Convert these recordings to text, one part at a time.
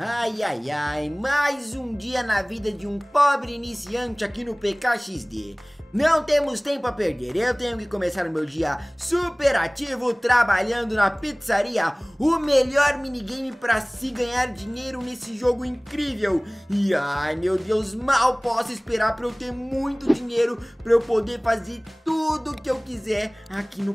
Ai, ai, ai, mais um dia na vida de um pobre iniciante aqui no PKXD. Não temos tempo a perder, eu tenho que começar o meu dia super ativo trabalhando na pizzaria, o melhor minigame para se ganhar dinheiro nesse jogo incrível. E ai meu Deus, mal posso esperar para eu ter muito dinheiro para eu poder fazer tudo que eu quiser aqui no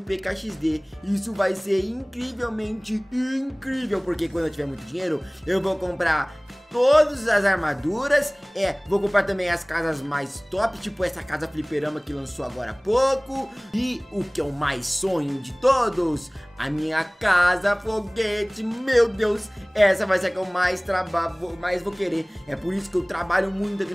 PKXD. Isso vai ser incrivelmente incrível, porque quando eu tiver muito dinheiro, eu vou comprar todas as armaduras. É, vou comprar também as casas mais top, tipo essa casa fliperama que lançou agora há pouco. E o que é o mais sonho de todos, a minha casa foguete. Meu Deus, essa vai ser a que eu mais trabalho, mais vou querer. É por isso que eu trabalho muito aqui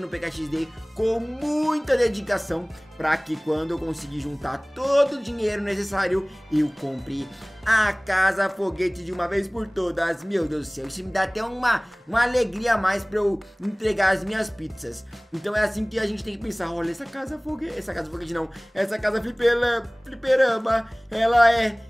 no PKXD com muita dedicação para que quando eu conseguir juntar todo o dinheiro necessário, eu compre a casa foguete de uma vez por todas. Meu Deus do céu, isso me dá até uma, uma alegria a mais para eu entregar as minhas pizzas. Então é assim que a gente tem que pensar, olha, essa casa foguete, essa casa foguete não, essa casa fliperama, ela é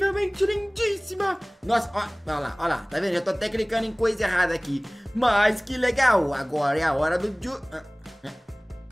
incrivelmente lindíssima. Nossa, ó, olha lá, olha lá, tá vendo? Já tô até clicando em coisa errada aqui. Mas que legal, agora é a hora do... Ju... Ah, ah,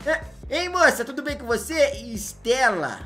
ah. Ei, moça, tudo bem com você? Estela?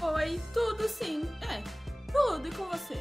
Oi, tudo sim. É, tudo, e com você?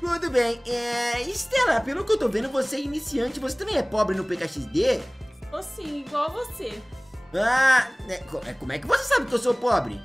Tudo bem. É, Estela, pelo que eu tô vendo, você é iniciante. Você também é pobre no PKXD? Sou sim, igual você. Ah, né, é, como é que você sabe que eu sou pobre?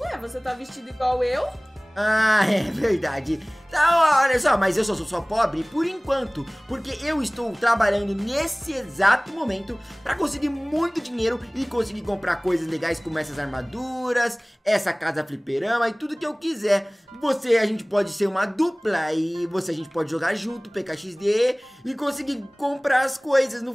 Ué, você tá vestido igual eu? Ah, é verdade. Tá, olha só, mas eu só sou só pobre por enquanto, porque eu estou trabalhando nesse exato momento para conseguir muito dinheiro e conseguir comprar coisas legais como essas armaduras, essa casa fliperama e tudo que eu quiser. Você, a gente pode ser uma dupla e você a gente pode jogar junto, PKXD e conseguir comprar as coisas no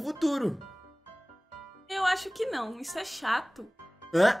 futuro. Eu acho que não, isso é chato. Hã?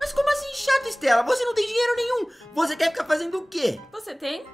Mas como assim chato, Estela? Você não tem dinheiro nenhum. Você quer ficar fazendo o quê? Você tem?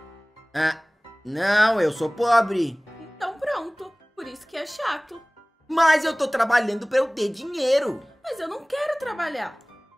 Ah, não, eu sou pobre. Então pronto, por isso que é chato. Mas eu tô trabalhando pra eu ter dinheiro. Mas eu não quero trabalhar.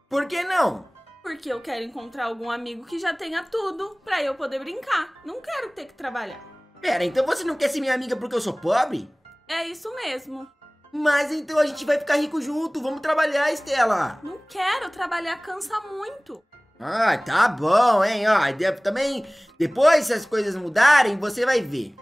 Por que não? Porque eu quero encontrar algum amigo que já tenha tudo pra eu poder brincar. Não quero ter que trabalhar. Pera, então você não quer ser minha amiga porque eu sou pobre? É isso mesmo. Mas então a gente vai ficar rico junto. Vamos trabalhar, Estela. Não quero, trabalhar cansa muito. Ah, tá bom, hein? Ó, de- também, depois se as coisas mudarem, você vai ver.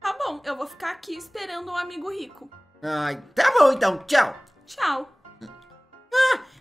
Tá bom, eu vou ficar aqui esperando um amigo rico. Ai, tá bom então, tchau. Tchau.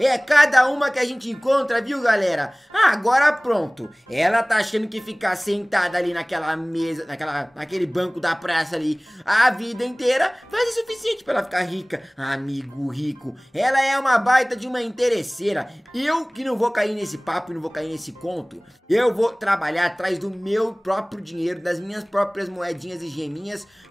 É cada uma que a gente encontra, viu, galera? Agora pronto. Ela tá achando que ficar sentada ali naquela mesa, naquela, naquele banco da praça ali a vida inteira vai ser suficiente pra ela ficar rica. Amigo rico. Ela é uma baita de uma interesseira. Eu que não vou cair nesse papo e não vou cair nesse conto. Eu vou trabalhar atrás do meu próprio dinheiro, das minhas próprias moedinhas e geminhas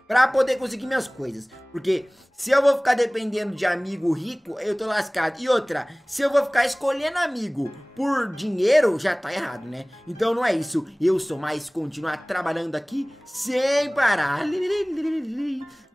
pra poder conseguir minhas coisas. Porque se eu vou ficar dependendo de amigo rico, eu tô lascado. E outra, se eu vou ficar escolhendo amigo por dinheiro, já tá errado, né? Então não é isso. Eu sou mais continuar trabalhando aqui sem parar.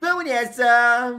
Vamos nessa!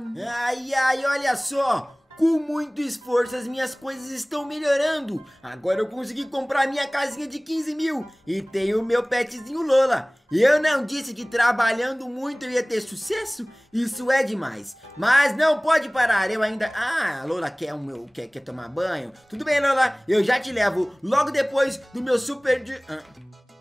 Ai, ai, olha só! Com muito esforço, as minhas coisas estão melhorando. Agora eu consegui comprar minha casinha de 15 mil e tenho o meu petzinho Lola. Eu não disse que trabalhando muito eu ia ter sucesso? Isso é demais. Mas não pode parar, eu ainda... Ah, a Lola quer, o meu... quer, quer tomar banho? Tudo bem, Lola, eu já te levo logo depois do meu super... De... Ah.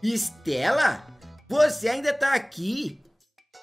Estela? Você ainda tá aqui?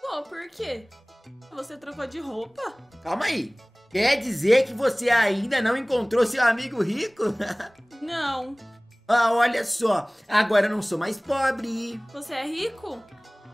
Pô, por quê? Você trocou de roupa? Calma aí. Quer dizer que você ainda não encontrou seu amigo rico? Não. ah, olha só, agora eu não sou mais pobre. Você é rico?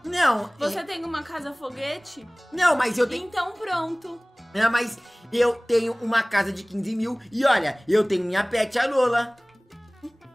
Não, Você é- tem uma casa foguete? não, mas eu tenho, Então pronto. é, mas eu tenho uma casa de 15 mil e olha, eu tenho minha pet a Lola.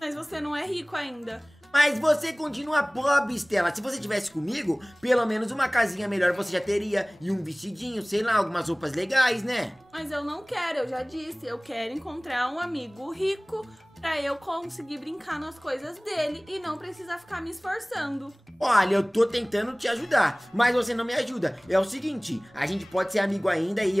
Mas você não é rico ainda. Mas você continua pobre, Estela. Se você tivesse comigo, pelo menos uma casinha melhor você já teria e um vestidinho, sei lá, algumas roupas legais, né? Mas eu não quero, eu já disse. Eu quero encontrar um amigo rico pra eu conseguir brincar nas coisas dele e não precisar ficar me esforçando. Olha, eu tô tentando te ajudar, mas você não me ajuda. É o seguinte, a gente pode ser amigo ainda e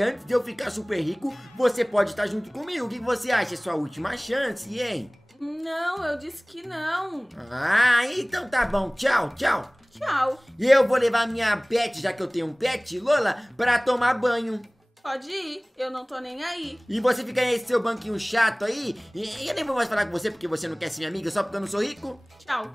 antes de eu ficar super rico, você pode estar junto comigo. O que você acha? É sua última chance, hein? Não, eu disse que não. Ah, então tá bom. Tchau, tchau. Tchau. E eu vou levar minha pet, já que eu tenho um pet, Lola, pra tomar banho. Pode ir, eu não tô nem aí. E você fica nesse seu banquinho chato aí, e eu nem vou mais falar com você porque você não quer ser minha amiga só porque eu não sou rico. Tchau.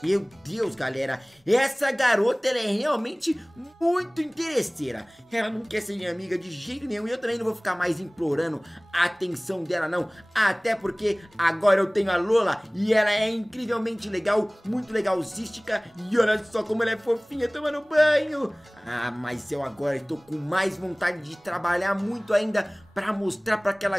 Meu Deus, galera, essa garota ela é realmente muito interesseira. Ela não quer ser minha amiga de jeito nenhum e eu também não vou ficar mais implorando a atenção dela não. Até porque agora eu tenho a Lola e ela é incrivelmente legal, muito legalzística e olha só como ela é fofinha tomando banho. Ah, mas eu agora estou com mais vontade de trabalhar muito ainda para mostrar para aquela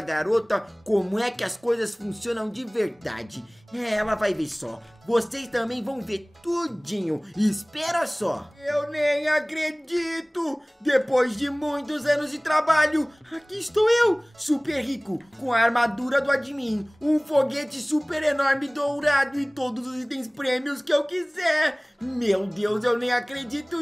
garota como é que as coisas funcionam de verdade. É, ela vai ver só. Vocês também vão ver tudinho. Espera só. Eu nem acredito. Depois de muitos anos de trabalho, aqui estou eu, super rico, com a armadura do admin, um foguete super enorme dourado e todos os itens prêmios que eu quiser. Meu Deus, eu nem acredito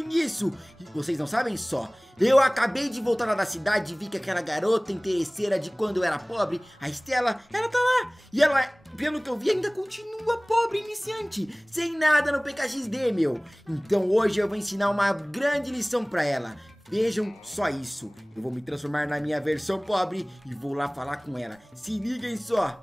nisso. E vocês não sabem só. Eu acabei de voltar lá da cidade e vi que aquela garota interesseira de quando eu era pobre, a Estela, ela tá lá. E ela, pelo que eu vi, ainda continua pobre iniciante, sem nada no PKXD, meu. Então hoje eu vou ensinar uma grande lição pra ela. Vejam só isso. Eu vou me transformar na minha versão pobre e vou lá falar com ela. Se liguem só.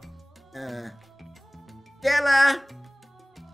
Ah. Estela!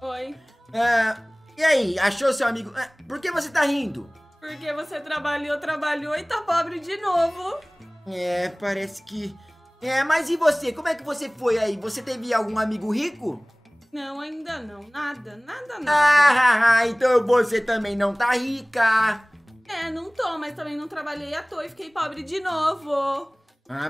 Oi. Ah, e aí, achou seu amigo? Ah, por que você tá rindo? Porque você trabalhou, trabalhou e tá pobre de novo. É, parece que. É, mas e você? Como é que você foi aí? Você teve algum amigo rico? Não, ainda não. Nada, nada, nada. Ah, então você também não tá rica. É, não tô, mas também não trabalhei à toa e fiquei pobre de novo. Ah,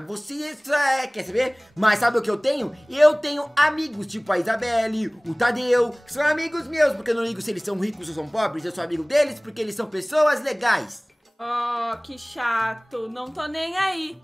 você é, quer saber? Mas sabe o que eu tenho? Eu tenho amigos, tipo a Isabelle, o Tadeu, são amigos meus, porque eu não ligo se eles são ricos ou são pobres, eu sou amigo deles porque eles são pessoas legais. Oh, que chato. Não tô nem aí.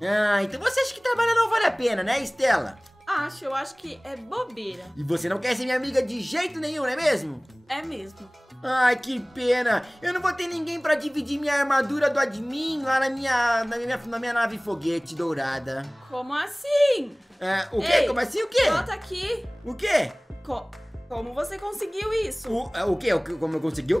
Ah, então você acha que trabalhar não vale a pena, né, Estela? Acho, eu acho que é bobeira. E você não quer ser minha amiga de jeito nenhum, não é mesmo? É mesmo. Ai, que pena! Eu não vou ter ninguém pra dividir minha armadura do admin lá na minha, na minha, na minha nave foguete dourada. Como assim? É, o quê? Ei, Como assim? O quê? Volta aqui. O quê? Co- como você conseguiu isso? O, é, o que- como eu consegui? O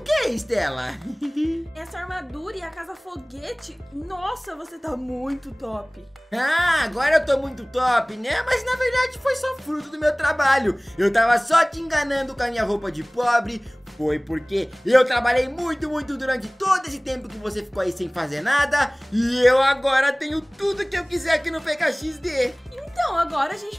quê, Estela? Essa armadura e a casa foguete? Nossa, você tá muito top. Ah, agora eu tô muito top, né? Mas na verdade foi só fruto do meu trabalho. Eu tava só te enganando com a minha roupa de pobre. Foi porque eu trabalhei muito, muito durante todo esse tempo que você ficou aí sem fazer nada. E eu agora tenho tudo que eu quiser aqui no PKXD. Então, agora a gente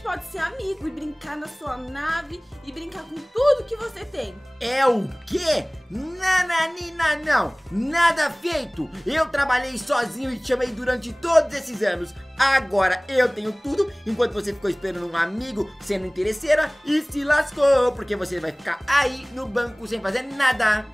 pode ser amigo e brincar na sua nave e brincar com tudo que você tem. É o quê? Nananina não, nada feito. Eu trabalhei sozinho e te chamei durante todos esses anos. Agora eu tenho tudo, enquanto você ficou esperando um amigo sendo interesseira e se lascou, porque você vai ficar aí no banco sem fazer nada.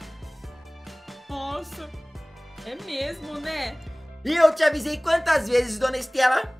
Nossa, é mesmo, né? E eu te avisei quantas vezes, dona Estela?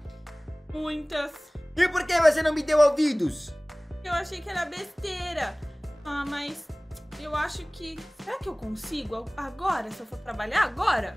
Muitas. E por que você não me deu ouvidos? Eu achei que era besteira. Ah, mas eu acho que. Será que eu consigo agora? Se eu for trabalhar agora?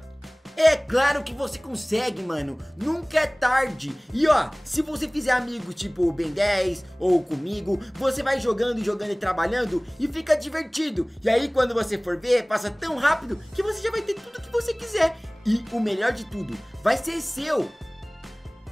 É claro que você consegue, mano. Nunca é tarde. E ó, se você fizer amigos tipo o Ben 10 ou comigo, você vai jogando, jogando e trabalhando e fica divertido. E aí quando você for ver, passa tão rápido que você já vai ter tudo que você quiser. E o melhor de tudo, vai ser seu.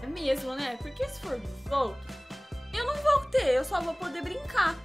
É mesmo, né? Porque se for dos outros, eu não vou ter, eu só vou poder brincar.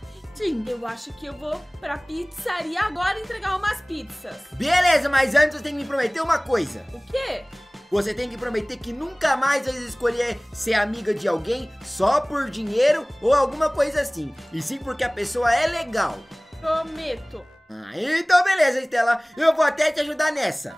Sim. Eu acho que eu vou pra pizzaria agora entregar umas pizzas. Beleza, mas antes você tem que me prometer uma coisa. O quê? Você tem que prometer que nunca mais vai escolher ser amiga de alguém só por dinheiro ou alguma coisa assim. E sim porque a pessoa é legal. Prometo. Ah, então beleza, Estela. Eu vou até te ajudar nessa.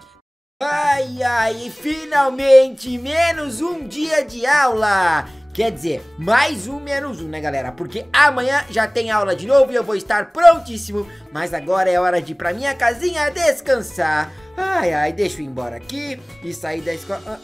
Ai, ai, finalmente menos um dia de aula. Quer dizer, mais um menos um, né, galera? Porque amanhã já tem aula de novo e eu vou estar prontíssimo. Mas agora é hora de ir pra minha casinha descansar. Ai, ai, deixa eu ir embora aqui e sair da escola. Ah,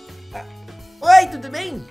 ah. Oi, tudo bem?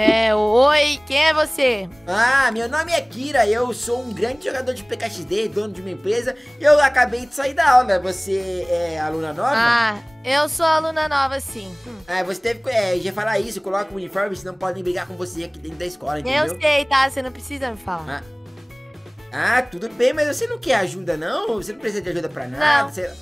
É, oi, quem é você? Ah, meu nome é Kira, eu sou um grande jogador de PKXD, dono de uma empresa, e eu acabei de sair da aula. Você é aluna nova? Ah, eu sou aluna nova, sim. Hum. Ah, você teve. É, já falar isso, coloca o uniforme, senão podem brigar com você aqui dentro da escola, entendeu? Eu sei, tá? Você não precisa me falar. Ah. Ah, tudo bem, mas você não quer ajuda, não? Você não precisa de ajuda pra nada? Não. Você-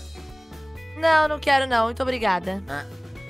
Não, não quero não. Muito obrigada.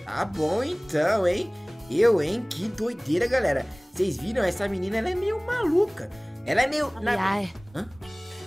Tá bom então, hein? Eu, hein? Que doideira, galera. Vocês viram? Essa menina, ela é meio maluca. Ela é meio... na- Ai, Hã?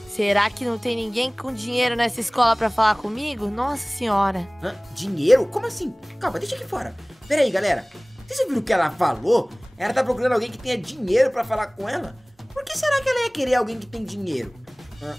Será que não tem ninguém com dinheiro nessa escola pra falar comigo? Nossa senhora. Hã? Dinheiro? Como assim? Calma, deixa aqui fora. Pera aí, galera. Vocês viram o que ela falou? Ela tá procurando alguém que tenha dinheiro pra falar com ela? Por que será que ela ia querer alguém que tem dinheiro? Hã?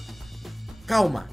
Calma.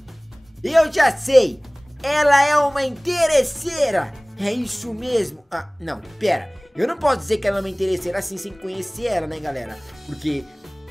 Eu já sei. Ela é uma interesseira. É isso mesmo. Ah, não, pera. Eu não posso dizer que ela é uma interesseira assim sem conhecer ela, né, galera? Porque,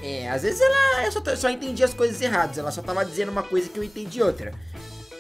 é, às vezes ela eu só, só entendi as coisas erradas. Ela só tava dizendo uma coisa que eu entendi outra.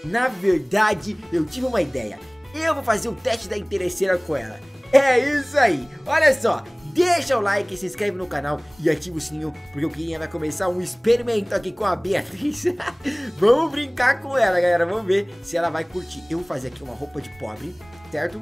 Na verdade, eu tive uma ideia. Eu vou fazer um teste da interesseira com ela. É isso aí. Olha só. Deixa o like, se inscreve no canal e ativa o sininho, porque o Kirinha vai começar um experimento aqui com a Beatriz. Vamos brincar com ela, galera. Vamos ver se ela vai curtir. Eu vou fazer aqui uma roupa de pobre, certo?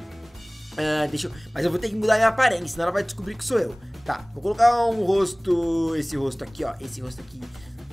Ah, deixa eu... Mas eu vou ter que mudar minha aparência, senão ela vai descobrir que sou eu. Tá, vou colocar um rosto... Esse rosto aqui, ó. Esse rosto aqui.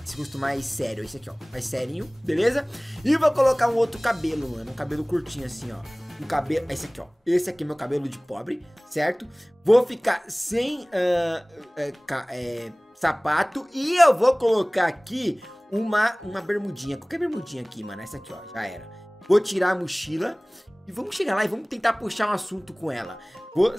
Esse rosto mais sério. Esse aqui, ó. Mais serinho, beleza? E vou colocar um outro cabelo, mano. Um cabelo curtinho assim, ó. Um cabelo... Esse aqui, ó. Esse aqui é meu cabelo de pobre, certo? Vou ficar sem ah, é, é, sapato. E eu vou colocar aqui uma, uma bermudinha. Qualquer bermudinha aqui, mano. Essa aqui, ó. Já era. Vou tirar a mochila. E vamos chegar lá e vamos tentar puxar um assunto com ela. Vou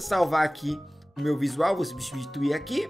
salvar aqui o meu visual, vou substituir aqui.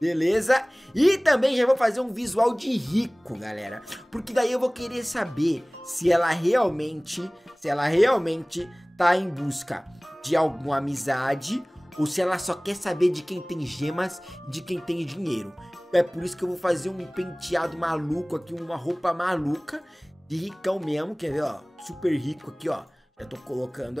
Beleza? E também já vou fazer um visual de rico, galera. Porque daí eu vou querer saber se ela realmente, se ela realmente tá em busca de alguma amizade ou se ela só quer saber de quem tem gemas e de quem tem dinheiro. É por isso que eu vou fazer um penteado maluco aqui, uma roupa maluca de ricão mesmo, quer ver, ó? Super rico aqui, ó. Já tô colocando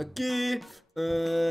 aqui.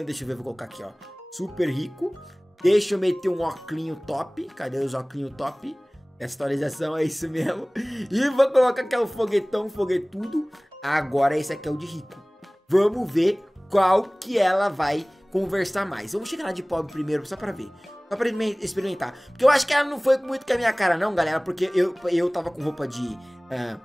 Deixa eu ver, vou colocar aqui, ó. Super rico. Deixa eu meter um óculinho top. Cadê os óculinho top? Essa atualização é isso mesmo. E vou colocar aqui o foguetão, foguetudo. Agora esse aqui é o de rico. Vamos ver qual que ela vai conversar mais. Vamos chegar lá de pobre primeiro, só pra ver. Só pra me- experimentar. Porque eu acho que ela não foi muito com a minha cara, não, galera. Porque eu, eu tava com roupa de ah,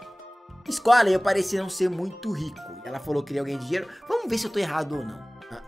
escola e eu parecia não ser muito rico. E ela falou que queria alguém de dinheiro. Vamos ver se eu tô errado ou não. Ah.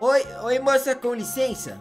Oi, oi, moça, com licença.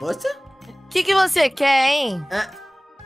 Moça? O que, que você quer, hein? Ah,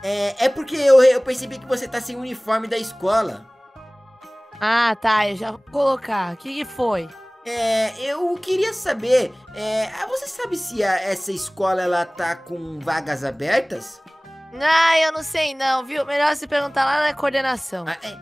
é, é porque eu, eu percebi que você tá sem o uniforme da escola. Ah, tá. Eu já vou colocar. O que, que foi? É, eu queria saber, é, você sabe se a- essa escola ela tá com vagas abertas? Ah, eu não sei não, viu? Melhor se perguntar lá na coordenação. Ah, é,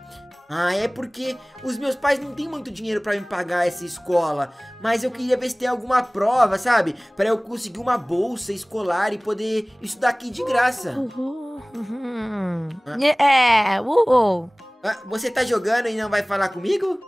ah, é porque os meus pais não têm muito dinheiro pra me pagar essa escola, mas eu queria ver se tem alguma prova, sabe? Pra eu conseguir uma bolsa escolar e poder estudar aqui de graça. Uhul. Uhum. Ah. É, uhul. Ah, você tá jogando e não vai falar comigo?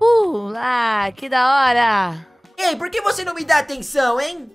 Uh, lá, que da hora. Ei, por que você não me dá atenção, hein?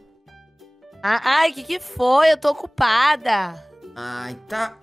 Ah, ai, que que foi? Eu tô ocupada. Ai, tá.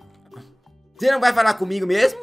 Você não vai falar comigo mesmo?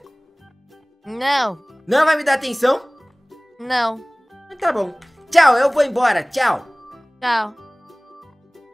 Não, Não vai me dar atenção? não. Tá bom. Tchau, eu vou embora. Tchau. Tchau.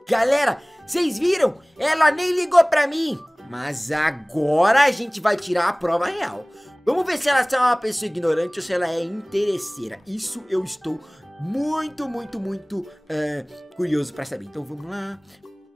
Galera, vocês viram? Ela nem ligou pra mim. Mas agora a gente vai tirar a prova real. Vamos ver se ela é uma pessoa ignorante ou se ela é interesseira. Isso eu estou muito, muito, muito eh, curioso pra saber. Então vamos lá.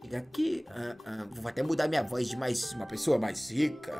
Pegar aqui. ah, ah, vou até mudar minha voz de mais uma pessoa mais rica.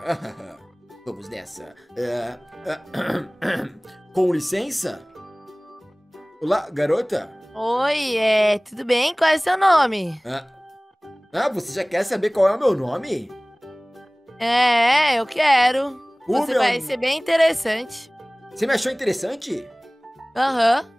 vamos nessa. Ah, ah, com licença? Olá, garota? Oi, é, tudo bem? Qual é o seu nome? Ah, ah, você já quer saber qual é o meu nome? É, eu quero. O Você meu- vai ser bem interessante. Você me achou interessante? Aham.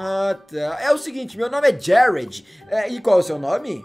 Ah, tá. É o seguinte, meu nome é Jared. É, e qual é o seu nome?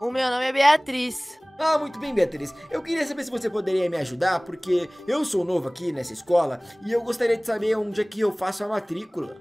O meu nome é Beatriz. Ah, muito bem, Beatriz. Eu queria saber se você poderia me ajudar, porque eu sou novo aqui nessa escola e eu gostaria de saber onde é que eu faço a matrícula.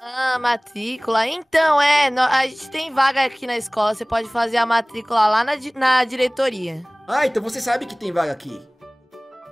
Ah, matrícula. Então, é, a gente tem vaga aqui na escola. Você pode fazer a matrícula lá na, na diretoria. Ah, então você sabe que tem vaga aqui.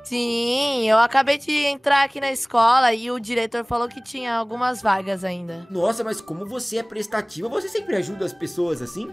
Sim, eu acabei de entrar aqui na escola e o diretor falou que tinha algumas vagas ainda. Nossa, mas como você é prestativa, você sempre ajuda as pessoas assim?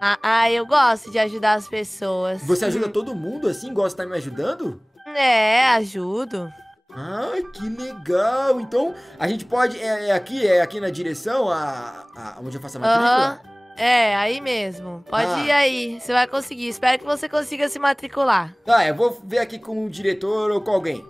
Ah, ah, eu gosto de ajudar as pessoas. Você ajuda todo mundo assim? Gosta de estar me ajudando? É, ajudo. Ai, que legal! Então, a gente pode. É, é aqui, é aqui na direção, a, a- onde eu faço a matrícula? Aham. É, aí mesmo. Pode Ah. ir aí. Você vai conseguir. Espero que você consiga se matricular. Tá, eu vou ver aqui com o diretor ou com alguém.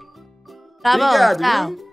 Tá Obrigado, bom? Viu?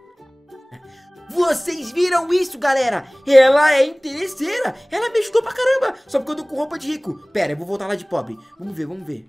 Vocês viram isso, galera? Ela é interesseira. Ela me ajudou pra caramba. Só porque eu tô com roupa de rico. Pera, eu vou voltar lá de pobre. Vamos ver, vamos ver.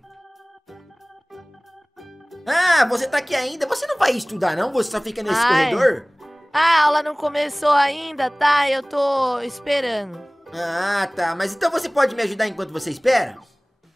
Ah, você tá aqui ainda? Você não vai estudar, não? Você só fica nesse Ai. corredor? Ah, a aula não começou ainda, tá? Eu tô esperando. Ah, tá. Mas então você pode me ajudar enquanto você espera?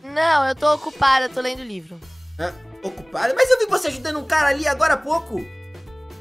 Não, eu tô ocupada, tô lendo livro. Ah, ocupado? Mas eu vi você ajudando um cara ali agora há pouco.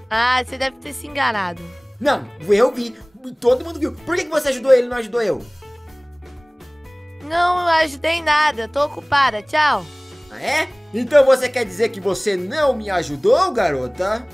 Ah, você deve ter se enganado. Não, eu vi. Todo mundo viu. Por que que você ajudou ele e não ajudou eu? Não ajudei nada, tô ocupada. Tchau. Ah, é? Então você quer dizer que você não me ajudou, garota?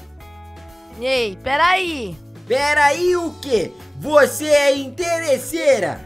Ei, peraí. Peraí, o quê? Você é interesseira?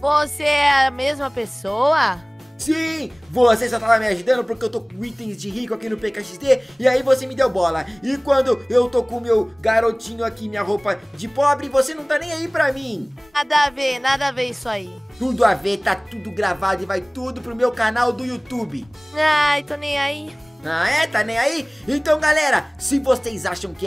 Você é a mesma pessoa? Sim, você só tava me ajudando porque eu tô com itens de rico aqui no PKXD e aí você me deu bola. E quando eu tô com o meu garotinho aqui, minha roupa de pobre, você não tá nem aí pra mim. Nada a ver, nada a ver isso aí. Tudo a ver, tá tudo gravado e vai tudo pro meu canal do YouTube. Ai, tô nem aí. Ah, é? Tá nem aí? Então, galera, se vocês acham que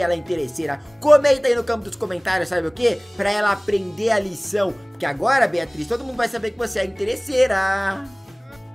ela é interesseira, comenta aí no campo dos comentários, sabe o quê? Pra ela aprender a lição. Porque agora, Beatriz, todo mundo vai saber que você é interesseira.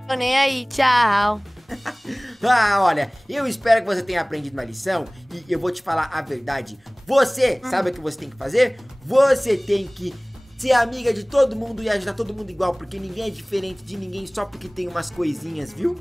Tô nem aí, tchau. Ah, olha, eu espero que você tenha aprendido uma lição e eu vou te falar a verdade. Você, sabe o que você tem que fazer? Você tem que ser amiga de todo mundo e ajudar todo mundo igual, porque ninguém é diferente de ninguém só porque tem umas coisinhas, viu?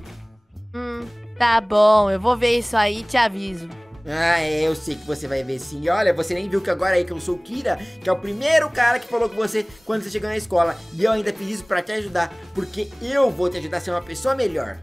Hum, tá bom, eu vou ver isso aí e te aviso. Ah, é, eu sei que você vai ver sim. E olha, você nem viu que agora aí que eu sou o Kira, que é o primeiro cara que falou com você quando você chegou na escola. E eu ainda fiz isso pra te ajudar, porque eu vou te ajudar a ser uma pessoa melhor.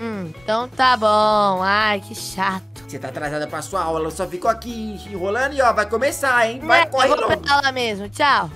Hum, então tá bom. Ai, que chato. Você tá atrasada pra sua aula, só ficou aqui enrolando e ó, vai começar, hein? Vai, É, corre eu vou logo. pra aula mesmo, tchau.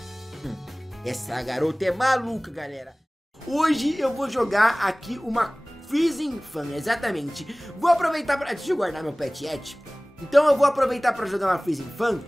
Essa garota é maluca, galera. Hoje eu vou jogar aqui uma Freezing Fun, exatamente. Vou aproveitar pra... Deixa eu guardar meu pet yet. Então eu vou aproveitar pra jogar uma Freezing Fun,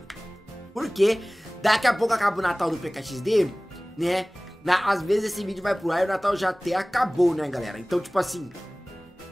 porque daqui a pouco acaba o Natal do PKXD, né? Na, às vezes esse vídeo vai pro ar e o Natal já até acabou, né, galera? Então, tipo assim,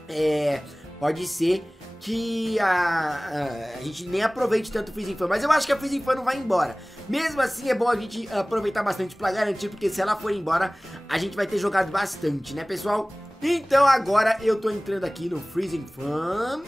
é... Pode ser que a, a, a gente nem aproveite tanto o Freezing Fun, mas eu acho que a Freezing Fun não vai embora. Mesmo assim, é bom a gente aproveitar bastante pra garantir, porque se ela for embora, a gente vai ter jogado bastante, né, pessoal? Então agora eu tô entrando aqui no Freezing Fun.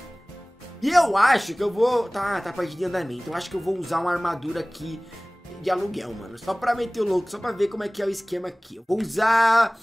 E eu acho que eu vou... Tá, tá partida de andamento. Eu acho que eu vou usar uma armadura aqui de aluguel, mano. Só pra meter o louco, só pra ver como é que é o esquema aqui. Eu vou usar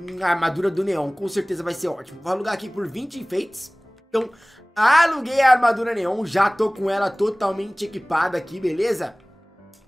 hum, a armadura do neon, com certeza vai ser ótimo. Vou alugar aqui por 20 enfeites. Então, aluguei a armadura neon, já tô com ela totalmente equipada aqui, beleza?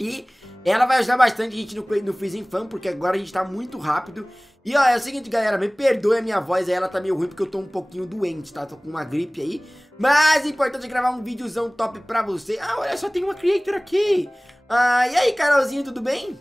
E ela vai ajudar bastante a gente no, no Freezing Fan, porque agora a gente tá muito rápido. E ó, é o seguinte, galera, me perdoe a minha voz aí, ela tá meio ruim porque eu tô um pouquinho doente, tá? Tô com uma gripe aí. Mas o importante é gravar um videozão top pra você. Ah, olha só, tem uma creator aqui. Ah, e aí, Carolzinha, tudo bem?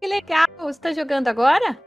Que legal, você tá jogando agora?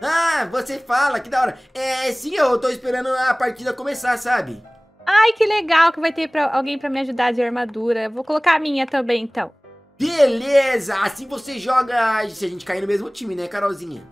Ah, você fala, que da hora. É, sim, eu tô esperando a partida começar, sabe? Ai, que legal que vai ter pra, alguém pra me ajudar de armadura. Vou colocar a minha também, então. Beleza, assim você joga. Se a gente cair no mesmo time, né, Carolzinha?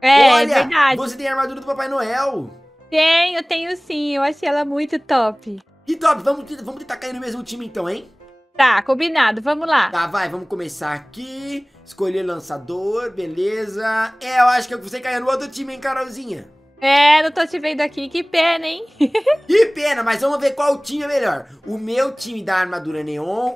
É, Olha, verdade. você tem a armadura do Papai Noel. Tenho, tenho sim. Eu achei ela muito top. Que top, vamos, vamos tentar cair no mesmo time então, hein? Tá, combinado. Vamos lá. Tá, vai, vamos começar aqui. Escolher lançador, beleza. É, eu acho que você caiu no outro time, hein, Carolzinha? É, não tô te vendo aqui. Que pena, hein? Que pena, mas vamos ver qual time é melhor. O meu time da armadura neon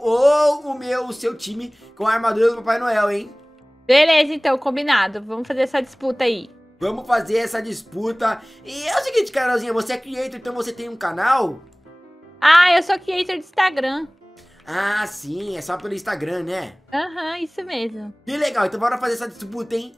ou o meu, o seu time com a armadura do Papai Noel, hein? Beleza, então, combinado. Vamos fazer essa disputa aí. Vamos fazer essa disputa. E é o seguinte, Carolzinha, você é creator, então você tem um canal? Ah, eu sou creator de Instagram. Ah, sim, é só pelo Instagram, né? Aham, isso mesmo. Que legal, então bora fazer essa disputa, hein?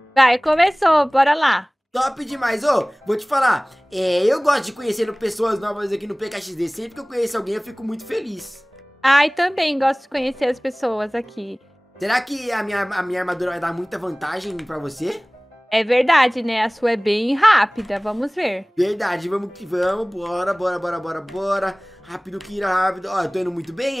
Vai, começou. Bora lá. Top demais, ô, vou te falar, é, eu gosto de conhecer pessoas novas aqui no PKXD, sempre que eu conheço alguém eu fico muito feliz. Ai, também gosto de conhecer as pessoas aqui. Será que a minha, a minha armadura vai dar muita vantagem pra você? É verdade, né? A sua é bem rápida. Vamos ver. Verdade, vamos que vamos. Bora, bora, bora, bora, bora. Rápido, Kira, rápido. Ó, eu tô indo muito bem,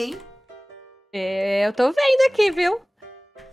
hein? É, eu tô vendo aqui, viu?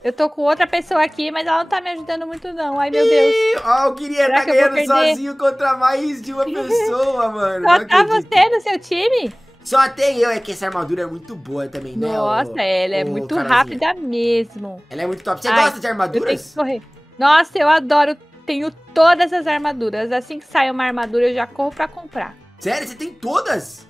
Eu tô com outra pessoa aqui, mas ela não tá me ajudando muito, não. Ai, meu Deus. Ó, eu queria estar que eu ganhando sozinho contra mais de uma pessoa, mano. Só Não tá acredito. você no seu time? Só tem eu, é que essa armadura é muito boa também, né? Nossa, ô- ela é muito Carolzinha? rápida mesmo. Ela é muito top. Você Ai, gosta de Eu armaduras? que correr. Nossa, eu adoro. Tenho todas as armaduras. Assim que sai uma armadura, eu já corro pra comprar. Sério, você tem todas?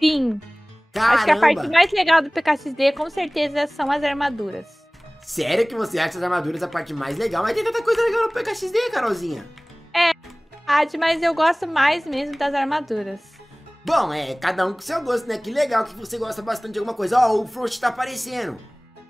Sim. Caramba. Acho que a parte mais legal do PKXD, com certeza, são as armaduras. Sério que você acha as armaduras a parte mais legal? Mas tem tanta coisa legal no PKXD, Carolzinha. Ad, mas eu gosto mais mesmo das armaduras. Bom, é, cada um com seu gosto, né? Que legal que você gosta bastante de alguma coisa. Ó, o Frost tá aparecendo.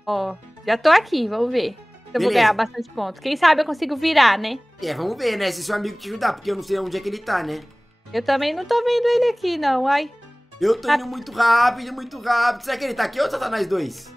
Ó, já tô aqui, vamos ver. Eu vou Beleza. ganhar bastante ponto. Quem sabe eu consigo virar, né? É, vamos ver, né? Se seu amigo te ajudar, porque eu não sei onde é que ele tá, né? Eu também não tô vendo ele aqui, não. Ai, Eu tô Ah. indo muito rápido, muito rápido. Será que ele tá aqui ou só tá nós dois?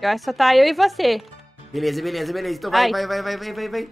eu acho que só tá eu e você. Beleza, beleza, beleza. Então vai, Ai. vai, vai, vai, vai, vai, vai.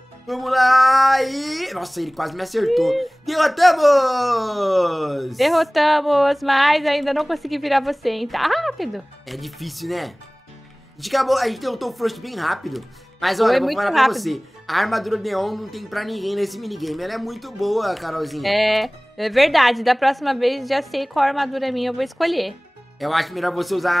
Vamos lá e... Nossa, ele quase me acertou. Derrotamos! Derrotamos, mas ainda não consegui virar você, hein? Tá rápido. É difícil, né? A gente acabou, a gente derrotou o Frost bem rápido. Mas Foi olha, eu vou falar pra rápido. você. A armadura neon não tem pra ninguém nesse minigame. Ela é muito boa, Carolzinha. É, é verdade. Da próxima vez já sei qual armadura minha eu vou escolher. Eu acho melhor você usar a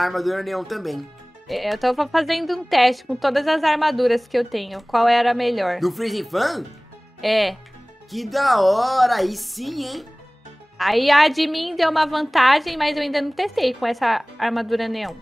armadura neon também. É, Eu tô fazendo um teste com todas as armaduras que eu tenho. Qual era a melhor? Do Freezing Fan? É. Que da hora! Aí sim, hein? Aí a de mim deu uma vantagem, mas eu ainda não testei com essa armadura neon.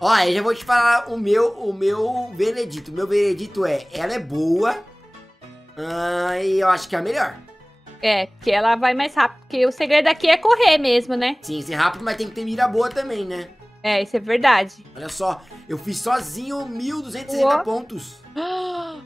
Ó, eu já vou te falar o meu, o meu veredito. O meu veredito é, ela é boa. ah, e eu acho que é a melhor. É, que ela vai mais rápido. Porque o segredo aqui é correr mesmo, né? Sim, ser rápido, mas tem que ter mira boa também, né? É, isso é verdade. Olha só, eu fiz sozinho 1.260 Uó. pontos.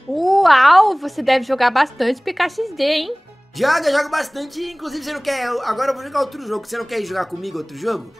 Uau, você deve jogar bastante PKXD, hein? Joga, joga bastante. Inclusive, você não quer. Agora eu vou jogar outro jogo. Você não quer ir jogar comigo outro jogo?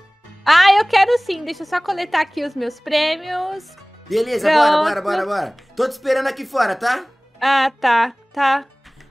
Ah, eu quero sim. Deixa eu só coletar aqui os meus prêmios. Beleza, bora, Pronto. bora, bora, bora. Tô te esperando aqui fora, tá? Ah, tá, tá.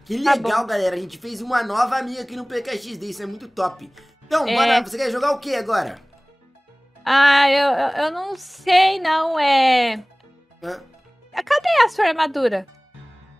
Que Tá legal, galera. A gente fez uma nova amiga aqui no PKXD. Isso é muito top. Então, É. bora. Você quer jogar o que agora? Ah, eu, eu, não sei, não. É. Hã? Cadê a sua armadura?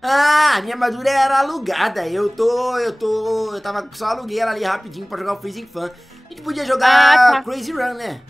Ah, minha armadura era alugada. Eu tô. Eu tô. Eu tava só aluguei ela ali rapidinho pra jogar o Freezing Fan. A gente podia jogar Ah, tá. Crazy Run, né?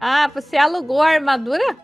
Ah, você alugou a armadura?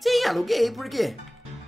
Sim, aluguei. Por quê?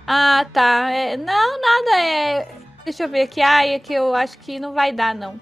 Ah, tá. É, não, nada. É. Deixa eu ver aqui. Ah, é que eu acho que não vai dar, não.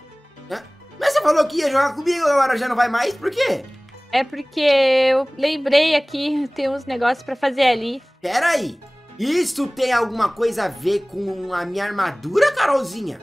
Mas você falou que ia jogar comigo, agora já não vai mais? Por quê? É porque eu lembrei aqui, tem uns negócios pra fazer ali. Pera aí. Isso tem alguma coisa a ver com a minha armadura, Carolzinha?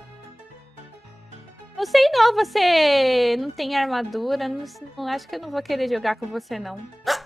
Não sei não, você não tem armadura, não, não- acho que eu não vou querer jogar com você não.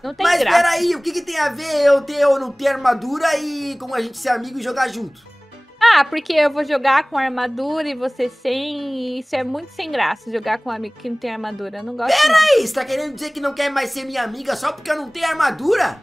Não tem Mas graça. peraí, o que, que tem a ver eu ter ou não ter armadura e com a gente ser amigo e jogar junto? Ah, porque eu vou jogar com armadura e você sem, isso é muito sem graça, jogar com um amigo que não tem armadura. Eu não gosto. Ei, você tá querendo dizer que não quer mais ser minha amiga só porque eu não tenho armadura?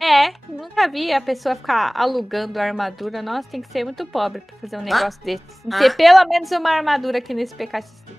É, nunca vi a pessoa ficar alugando armadura. Nossa, tem que ser muito pobre pra fazer um negócio desse. Tem que Ah. ter pelo menos uma armadura aqui nesse PKXD.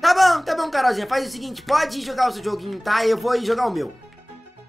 Tá bom, tá bom, Carolzinha. Faz o seguinte, pode jogar o seu joguinho, tá? Eu vou jogar o meu.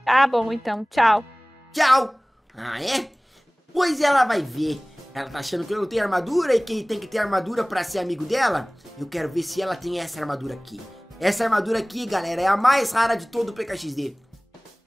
Tá bom, então. Tchau. Tchau. Ah, é? Pois ela vai ver. Ela tá achando que eu não tenho armadura e que tem que ter armadura pra ser amigo dela? Eu quero ver se ela tem essa armadura aqui. Essa armadura aqui, galera, é a mais rara de todo o PKXD.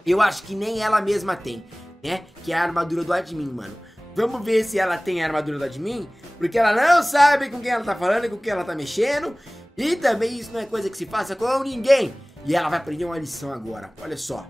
Eu acho que nem ela mesma tem, né? Que é a armadura do admin, mano. Vamos ver se ela tem a armadura do admin, porque ela não sabe com quem ela tá falando com quem ela tá mexendo. E também isso não é coisa que se faça com ninguém. E ela vai aprender uma lição agora. Olha só.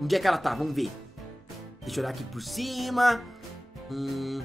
Onde é que ela tá? Vamos ver. Deixa eu olhar aqui por cima. Hum,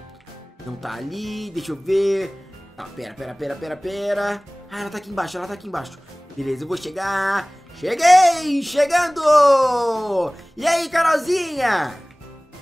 não tá ali. Deixa eu ver. Tá, pera, pera, pera, pera, pera. Ah, ela tá aqui embaixo, ela tá aqui embaixo. Beleza, eu vou chegar. Cheguei! Chegando! E aí, Carolzinha?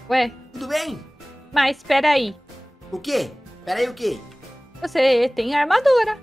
Ué, Tudo bem? mas espera aí. O quê? Pera aí, o quê? Você tem armadura.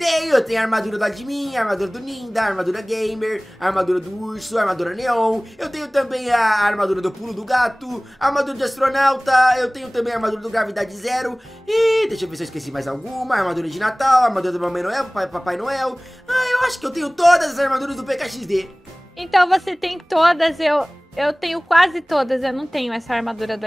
Tenho, eu tenho a armadura do admin, a armadura do Ninda, a armadura gamer, a armadura do urso, a armadura neon. Eu tenho também a armadura do pulo do gato, a armadura de astronauta, eu tenho também a armadura do gravidade zero. E deixa eu ver se eu esqueci mais alguma, a armadura de Natal, a armadura do Mamãe Noel, Papai, Papai Noel. Ah, eu acho que eu tenho todas as armaduras do PKXD. Então você tem todas, eu, eu tenho quase todas, eu não tenho essa armadura do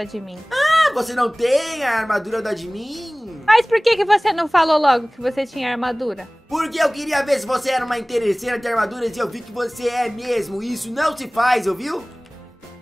admin. Ah, você não tem a armadura do admin? Mas por que, que você não falou logo que você tinha armadura? Porque eu queria ver se você era uma interesseira de armaduras e eu vi que você é mesmo. Isso não se faz, ouviu?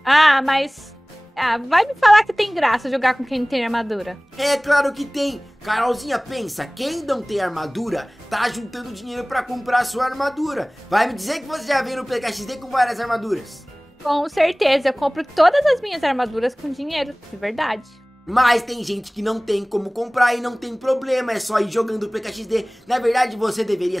Ah, mas. Ah, vai me falar que tem graça jogar com quem não tem armadura. É claro que tem. Carolzinha, pensa, quem não tem armadura tá juntando dinheiro pra comprar sua armadura. Vai me dizer que você já veio no PKXD com várias armaduras. Com certeza, eu compro todas as minhas armaduras com dinheiro, de verdade. Mas tem gente que não tem como comprar e não tem problema, é só ir jogando o PKXD. Na verdade, você deveria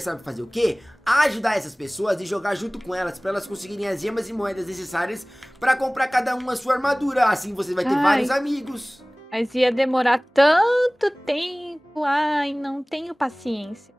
saber fazer o quê? Ajudar essas pessoas e jogar junto com elas, para elas conseguirem as gemas e moedas necessárias para comprar cada uma a sua armadura. Assim você vai ter Ai. vários amigos. Mas ia demorar tanto tempo. Ai, não tenho paciência.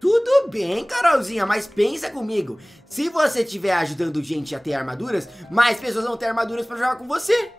Tudo bem, Carolzinha, mas pensa comigo. Se você estiver ajudando gente a ter armaduras, mais pessoas vão ter armaduras para jogar com você.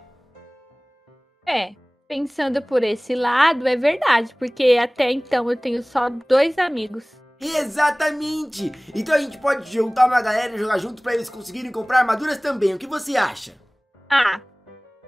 É, pensando por esse lado, é verdade, porque até então eu tenho só dois amigos. Exatamente! Então a gente pode juntar uma galera e jogar junto para eles conseguirem comprar armaduras também. O que você acha? Ah,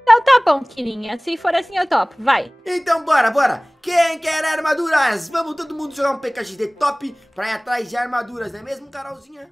então tá bom, Kirinha. Se for assim, eu topo. Vai. Então bora, bora! Quem quer armaduras? Vamos todo mundo jogar um PKXD top pra ir atrás de armaduras, não é mesmo, Carolzinha?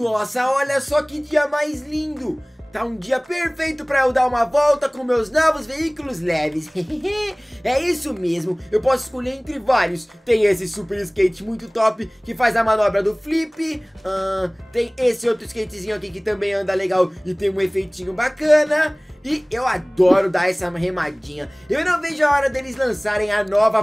Nossa, olha só que dia mais lindo! Tá um dia perfeito pra eu dar uma volta com meus novos veículos leves. é isso mesmo, eu posso escolher entre vários. Tem esse super skate muito top que faz a manobra do flip. Ah, tem esse outro skatezinho aqui que também anda legal e tem um efeitinho bacana. E eu adoro dar essa remadinha. Eu não vejo a hora deles lançarem a nova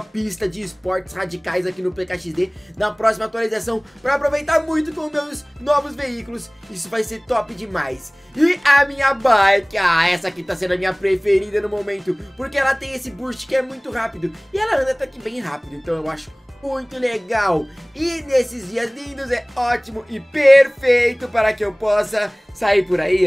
pista de esportes radicais aqui no PKXD na próxima atualização para aproveitar muito com meus novos veículos. Isso vai ser top demais. E a minha bike, ah, essa aqui tá sendo a minha preferida no momento, porque ela tem esse boost que é muito rápido e ela anda até que bem rápido, então eu acho muito legal. E nesses dias lindos é ótimo e perfeito para que eu possa sair por aí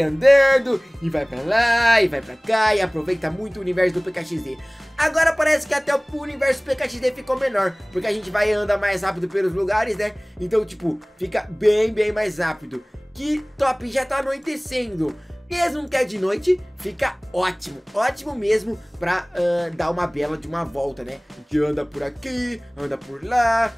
andando e vai pra lá e vai pra cá e aproveita muito o universo do PKXD. Agora parece que até o universo PKXD ficou menor, porque a gente vai andar mais rápido pelos lugares, né? Então, tipo, fica bem, bem mais rápido. Que top, já tá anoitecendo mesmo que é de noite, fica ótimo, ótimo mesmo pra uh, dar uma bela de uma volta, né? De anda por aqui, anda por lá,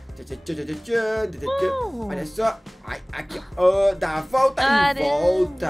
tchá, tchá, tchá, tchá, tchá, tchá, tchá. Oh. Olha só, Ai, aqui, ó, dá a volta Caramba. e volta.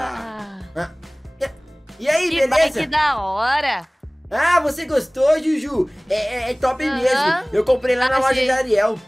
Ah, e aí, que beleza? Que da hora! Ah, você gostou, Juju? É, é, é top uhum. mesmo. Eu comprei lá na Achei. loja de Ariel.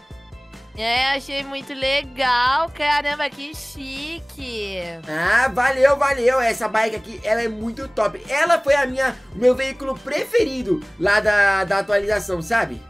É, achei muito legal. Caramba, que chique. Ah, valeu, valeu. Essa bike aqui, ela é muito top. Ela foi a minha, o meu veículo preferido lá da, da atualização, sabe?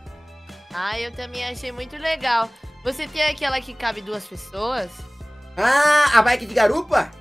Ah, eu também achei muito legal. Você tem aquela que cabe duas pessoas? Ah, a bike de garupa?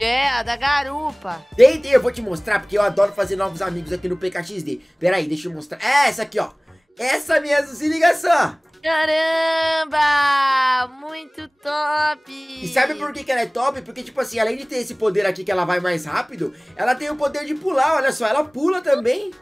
É, a da garupa. Tem, tem, eu vou te mostrar, porque eu adoro fazer novos amigos aqui no PKXD. Pera aí, deixa eu mostrar. É essa aqui, ó. Essa mesmo, se liga só. Caramba! Muito top! E sabe por que, que ela é top? Porque, tipo assim, além de ter esse poder aqui que ela vai mais rápido, ela tem o poder de pular, olha só, ela pula também.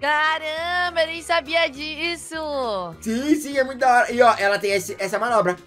Caramba, eu nem sabia disso! Sim, sim, é muito da hora. E ó, ela tem esse- essa manobra.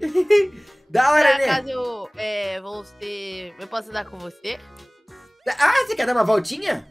da hora, né? acaso, é, você... Eu posso andar com você? Ah, você quer dar uma voltinha?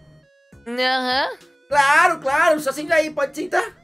Aham. Claro, claro, só senta aí, pode sentar.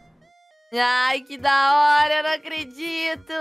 Ai, que da hora, eu não acredito!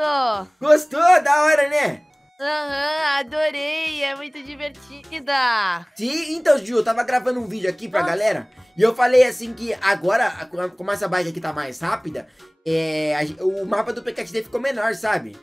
Gostou? Da hora, né? Aham, adorei, é muito divertida! Sim, então, Ju, eu tava gravando um vídeo aqui pra Nossa. galera e eu falei assim que agora, como essa bike aqui tá mais rápida, é, a o mapa do PKXD ficou menor, sabe?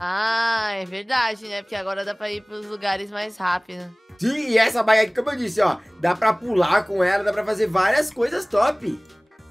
Ah, é verdade, né? Porque agora dá pra ir pros lugares mais rápido. Sim, e essa bike aqui, como eu disse, ó, dá pra pular com ela, dá pra fazer várias coisas top.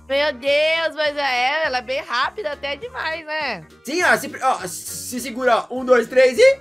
Meu Deus, mas é, ela é bem rápida até demais, né? Sim, ó, se, ó, se segura, ó, um, dois, três e...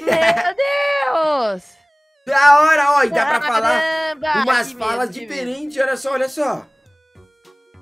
Meu Deus! Da hora, ó, e dá pra falar Caramba, umas falas diferentes, olha só, olha só.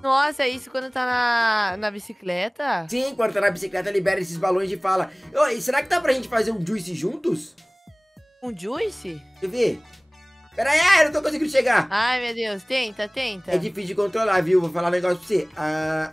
Nossa, é isso quando tá na, na bicicleta? Sim, quando tá na bicicleta, libera esses balões e fala: Oi, será que dá pra gente fazer um juice juntos? Um juice? Deixa eu ver. Pera aí, ah, eu não tô conseguindo chegar. Ai, meu Deus. Tenta, tenta. É difícil de controlar, viu? Vou falar um negócio pra você. Ah...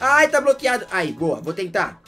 Ai, tá bloqueado. Aí, boa, vou tentar.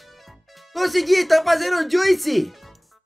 Consegui, tá fazendo juice.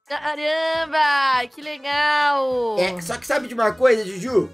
Caramba, que legal. É, só que sabe de uma coisa, Juju?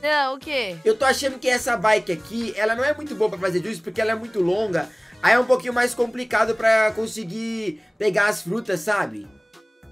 Não, o quê? Eu tô achando que essa bike aqui, ela não é muito boa pra fazer juice porque ela é muito longa. Aí é um pouquinho mais complicado pra conseguir pegar as frutas, sabe?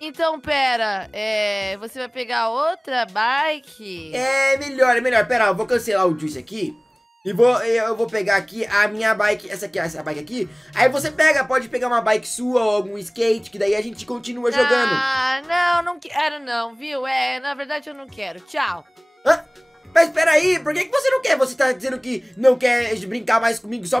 Então, pera, é, você vai pegar outra bike? É melhor, é melhor. Pera, eu vou cancelar o juice aqui. E vou, eu vou pegar aqui a minha bike, essa aqui, essa bike aqui. Aí você pega, pode pegar uma bike sua ou algum skate, que daí a gente continua jogando. Ah, não, não quero não, viu? É, na verdade eu não quero. Tchau. Hã? Mas peraí, por que, que você não quer? Você tá dizendo que não quer brincar mais comigo só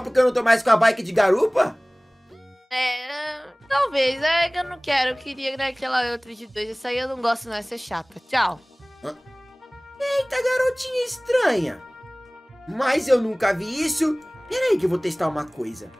porque eu não tô mais com a bike de garupa? É, talvez, é que eu não quero. Eu queria naquela outra de dois. Essa aí eu não gosto, não, essa é chata. Tchau. Eita, garotinha estranha. Mas eu nunca vi isso. Peraí que eu vou testar uma coisa.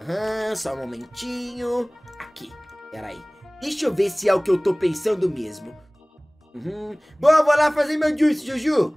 Aham, só um momentinho. Aqui, peraí. Deixa eu ver se é o que eu tô pensando mesmo. Uhum. Bom, eu vou lá fazer meu juice, Juju.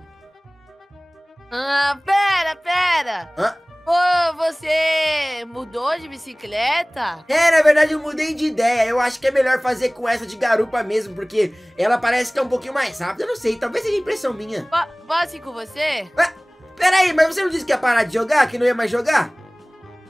Ah, pera, pera. Hã? Ô, você mudou de bicicleta? É, na verdade eu mudei de ideia. Eu acho que é melhor fazer com essa de garupa mesmo, porque ela parece que é um pouquinho mais rápida. Eu não sei, talvez seja impressão minha. Po- posso ir com você? Ah, peraí, mas você não disse que ia parar de jogar? Que não ia mais jogar?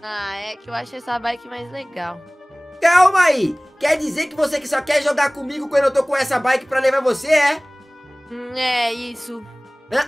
Ah, é que eu acho essa bike mais legal. Calma aí! Quer dizer que você que só quer jogar comigo quando eu tô com essa bike pra levar você, é? Hum, É, isso. Ah,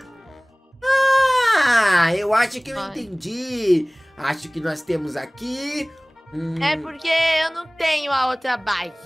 eu acho que eu Ai. entendi. Acho que nós temos aqui. hum, É porque eu não tenho a outra bike.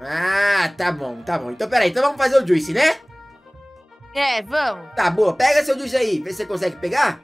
Ah, tá bom, tá bom. Então peraí, então vamos fazer o juice, né? É, vamos. Tá, boa. Pega seu juice aí, vê se você consegue pegar.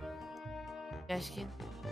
Acho que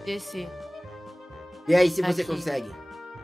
desci. E aí, se você Aqui. consegue.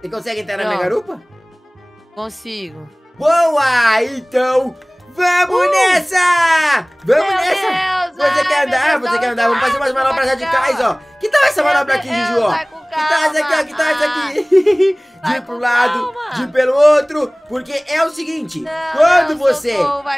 Você consegue entrar na minha Pronto. garupa? Consigo. Boa! Então, vamos Uh! nessa! Vamos Meu nessa! Deus, Você ai, quer andar? Deus, Você quer não andar? Vamos fazer umas manobras radicais, ó. Que tal essa Meu manobra aqui, Juju, ó? Que tal essa aqui, ó? Que tal essa aqui? De pro lado, calma. de pelo outro. Porque é o seguinte, Não, quando não, você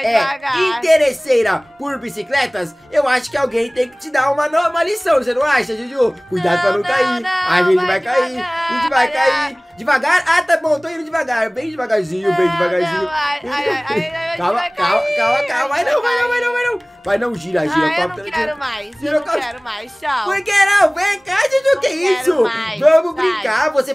é interesseira por bicicletas, eu acho que alguém tem que te dar uma, no- uma lição, você não acha, Juju? Cuidado pra não, Não, cair. não, a gente vai, vai cair. a gente vai cair. Devagar? Ah, tá bom, tô indo devagar. Bem devagarzinho, bem Não, devagarzinho. não, calma, calma, calma, calma. Vai não, vai não, vai não, vai não. Vai não, gira, gira. Ah, eu não quero mais. Gira Eu não quero mais. Tchau. Por que não? Vem cá, Juju, que Não isso? Vamos brincar. Você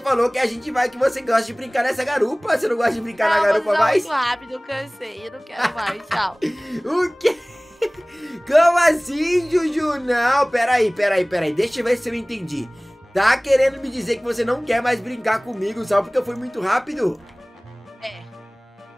falou que a gente vai, que você gosta de brincar nessa garupa. Você não gosta de brincar na Não, garupa mais? muito rápido, cansei. Eu não quero mais. Tchau. O quê? Como assim, Juju? Não, peraí, peraí, peraí. Deixa eu ver se eu entendi. Tá querendo me dizer que você não quer mais brincar comigo só porque eu fui muito rápido? É.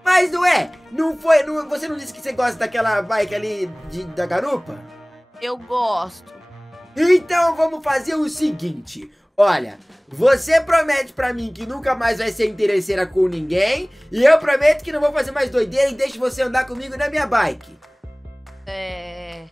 Mas não é? Não foi? Não, você não disse que você gosta daquela bike ali de- da garupa? Eu gosto. Então vamos fazer o seguinte. Olha, você promete pra mim que nunca mais vai ser interesseira com ninguém. E eu prometo que não vou fazer mais doideira e deixo você andar comigo na minha bike. É.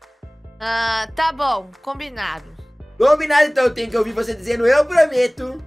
Ah, tá bom, combinado. Combinado, então eu tenho que ouvir você dizendo eu prometo.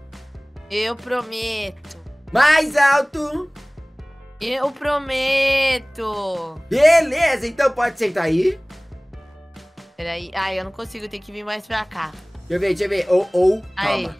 Eu prometo. Mais alto. Eu prometo. Beleza, então pode sentar aí. Peraí. Ai, eu não consigo, tem que vir mais pra cá. Deixa eu ver, deixa eu ver. Ou, ou, Aí. calma.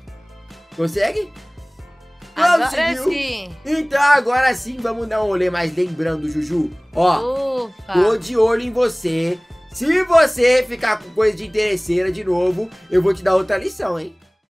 Consegue? Agora Conseguiu. sim. Então agora sim vamos dar um rolê mais lembrando, Juju. Ó, Ufa. tô de olho em você. Se você ficar com coisa de interesseira de novo, eu vou te dar outra lição, hein?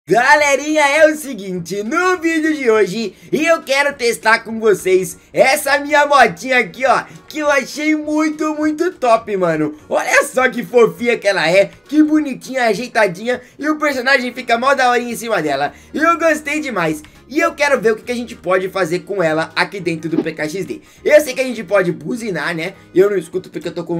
Galerinha, é o seguinte, no vídeo de hoje eu quero testar com vocês essa minha motinha aqui, ó, que eu achei muito, muito top, mano. Olha só que fofinha que ela é, que bonitinha, ajeitadinha e o personagem fica mó da horinha em cima dela. Eu gostei demais. E eu quero ver o que, a gente pode fazer com ela aqui dentro do PKXD. Eu sei que a gente pode buzinar, né? Eu não escuto porque eu tô com o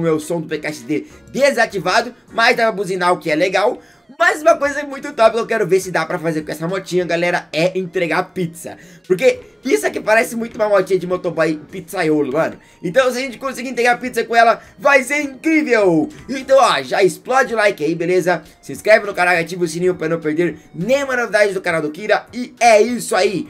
meu som do PKXD desativado, mas dá pra buzinar o que é legal. Mas uma coisa muito top que eu quero ver se dá pra fazer com essa motinha, galera, é entregar pizza. Porque isso aqui parece muito uma motinha de motoboy pizzaiolo, mano. Então se a gente conseguir entregar pizza com ela, vai ser incrível. Então, ó, já explode o like aí, beleza? Se inscreve no canal e ativa o sininho pra não perder nenhuma novidade do canal do Kira. E é isso aí.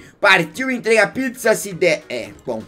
Partiu entregar pizza se der... É, bom,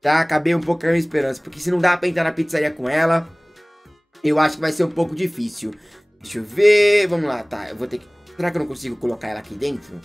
tá? Acabei um pouco a esperança. Porque se não dá pra entrar na pizzaria com ela, eu acho que vai ser um pouco difícil. Deixa eu ver. Vamos lá, tá. Eu vou ter que. Será que eu não consigo colocar ela aqui dentro?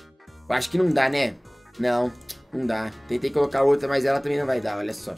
Eu acho que não dá, né? Não, não dá. Tentei colocar outra, mas ela também não vai dar, olha só.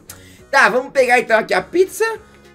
Tá, vamos pegar então aqui a pizza.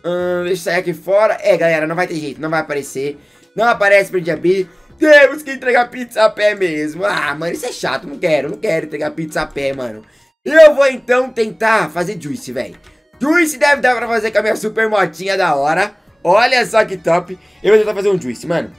Hum, deixa eu sair aqui fora. É, galera, não vai ter jeito, não vai aparecer. Não aparece pra gente abrir. Temos que entregar pizza a pé mesmo. Ah, mano, isso é chato. Não quero, não quero entregar pizza a pé, mano. Eu vou então tentar fazer juice, velho. Juice deve dar pra fazer com a minha super motinha da hora. Olha só que top. Eu vou tentar fazer um juice, mano.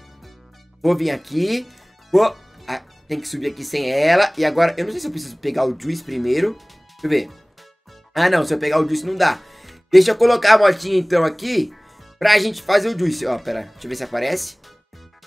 Vou vir aqui. Vou... Ah, tem que subir aqui sem ela. E agora, eu não sei se eu preciso pegar o juice primeiro. Deixa eu ver. Ah, não. Se eu pegar o juice, não dá. Deixa eu colocar a motinha, então, aqui. Pra gente fazer o juice. Ó, pera. Deixa eu ver se aparece.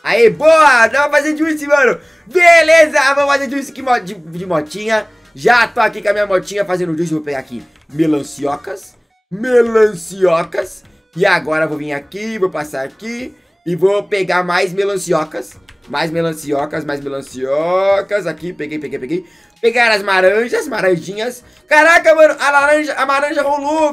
Aí, boa! Dá pra fazer juice, mano. Beleza! Vamos fazer juice aqui de, de motinha. Já tô aqui com a minha motinha fazendo juice. Vou pegar aqui melanciocas. Melanciocas. E agora vou vir aqui, vou passar aqui e vou pegar mais melanciocas. Mais melanciocas, mais melanciocas. Aqui, peguei, peguei, peguei. Pegar as maranjas, maranjinhas. Caraca, mano, a laranja, a maranja rolou,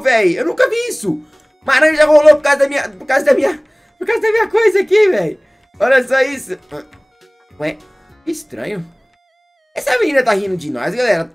velho. Eu nunca vi isso. Maranja rolou por causa da minha, por causa da minha, por causa da minha coisa aqui, velho. Olha só isso. Ué, que estranho. Essa menina tá rindo de nós, galera.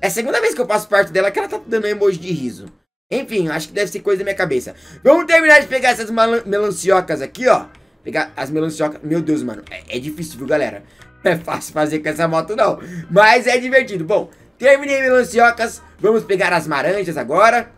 É a segunda vez que eu passo perto dela que ela tá dando emoji de riso. Enfim, acho que deve ser coisa da minha cabeça. Vamos terminar de pegar essas melanciocas aqui, ó. Pegar as melanciocas. Meu Deus, mano. É, é, difícil, viu, galera? Não é fácil fazer com essa moto, não. Mas é divertido. Bom, terminei melanciocas. Vamos pegar as maranjas agora.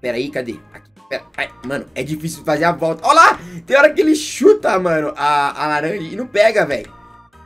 Pera aí, cadê? Aqui. Pera. Ai, mano, é difícil fazer a volta. Olha lá! Tem hora que ele chuta, mano, a, a laranja e não pega, velho.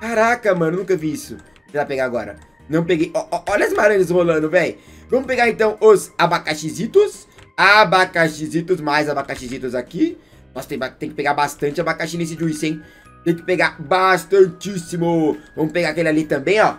Caraca, mano, nunca vi isso. Vou pegar agora. Não peguei. olha as maranjas rolando, velho. Vamos pegar então os abacaxizitos. Abacaxizitos, mais abacaxizitos aqui. Nossa, tem, tem que pegar bastante abacaxi nesse juice, hein? Tem que pegar bastantíssimo. Vamos pegar aquele ali também, ó.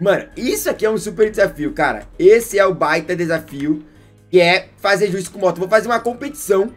Mano, isso aqui é um super desafio, cara. Esse é o baita desafio, que é fazer juice com moto. Vou fazer uma competição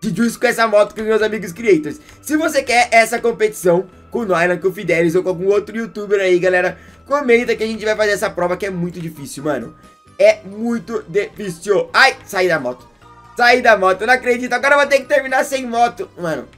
de juice com essa moto com os meus amigos creators. Se você quer essa competição com o Nylan, com o Fidelis ou com algum outro youtuber aí, galera, comenta que a gente vai fazer essa prova que é muito difícil, mano é muito difícil. Ai, saí da moto. Saí da moto, não acredito. Agora eu vou ter que terminar sem moto. Mano,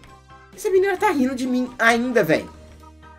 essa menina tá rindo de mim ainda, velho.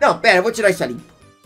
Não, pera, eu vou tirar isso ali.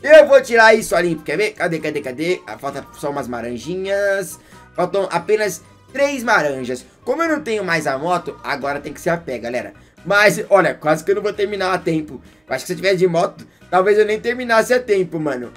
Eu vou tirar isso ali. Quer ver? Cadê, cadê, cadê? Ah, falta só umas maranjinhas. Faltam apenas três maranjas. Como eu não tenho mais a moto, agora tem que ser a pé, galera. Mas, olha, quase que eu não vou terminar a tempo. acho que se eu tivesse de moto, talvez eu nem terminasse a tempo, mano.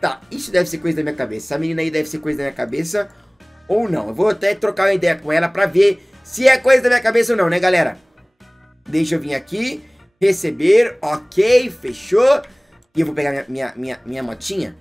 Tá, isso deve ser coisa da minha cabeça. Essa menina aí deve ser coisa da minha cabeça. Ou não. Eu vou até trocar uma ideia com ela pra ver se é coisa da minha cabeça ou não, né, galera? Deixa eu vir aqui. Receber. Ok, fechou. E eu vou pegar minha, minha, minha, minha motinha.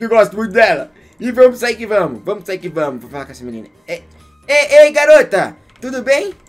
Eu gosto muito dela. E vamos sair que vamos. Vamos sair que vamos. Vou falar com essa menina. Ei, ei, ei garota. Tudo bem?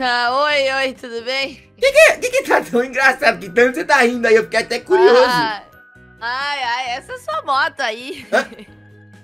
Ah, oi, oi, tudo bem? O que, que, que, que tá tão engraçado? Que tanto você tá rindo aí? Eu fiquei até curioso. Ah, Ai, ai, essa é sua moto aí. Hã?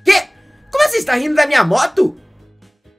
Quê? Como assim? Você tá rindo da minha moto?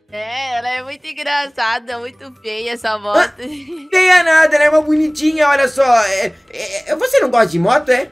É, ela é muito engraçada, muito feia essa moto. Feia nada, ela é uma bonitinha, olha só. É, é, você não gosta de moto, é?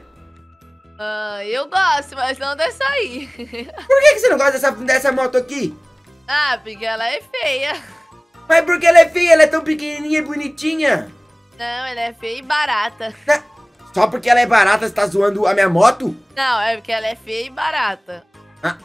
Uh, eu gosto, mas não dessa aí. Por que, que você não gosta dessa, dessa moto aqui? Ah, porque ela é feia. Mas por que ela é feia? Ela é tão pequenininha e bonitinha. Não, ela é feia e barata. Só porque ela é barata, você tá zoando a minha moto? Não, é porque ela é feia e barata. Ah.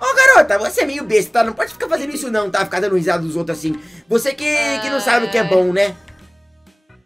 Ô, oh, garota, você é meio besta, tá? Não pode ficar fazendo isso não, tá? Ficar dando risada dos outros assim. Você que, Ai. que não sabe o que é bom, né?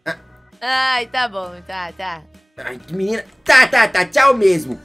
Ah. Ai, tá bom, tá, tá. Ai, que menina... Tá, tá, tá, tchau mesmo.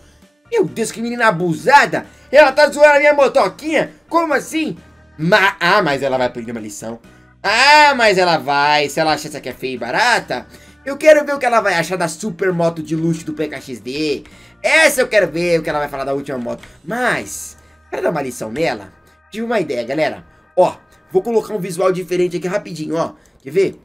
Meu Deus, que menina abusada. Ela tá zoando a minha motoquinha? Como assim? Ma ah, mas ela vai aprender uma lição. Ah, mas ela vai. Se ela acha essa aqui é feia e barata... Eu quero ver o que ela vai achar da super moto de luxo do PKXD. Essa eu quero ver o que ela vai falar da última moto. Mas, para dar uma lição nela, tive uma ideia, galera. Ó, vou colocar um visual diferente aqui rapidinho, ó. Quer ver?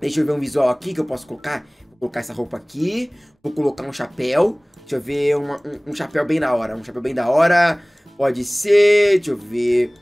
Deixa eu ver um visual aqui que eu posso colocar. Vou colocar essa roupa aqui. Vou colocar um chapéu. Deixa eu ver, uma- um, um chapéu bem da hora. Um chapéu bem da hora. Pode ser, deixa eu ver.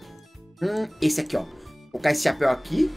Hum, esse aqui, ó. Vou colocar esse chapéu aqui.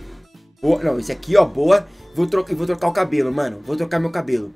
Boa, não, esse aqui, ó, boa. Vou, tro vou trocar o cabelo, mano. Vou trocar meu cabelo.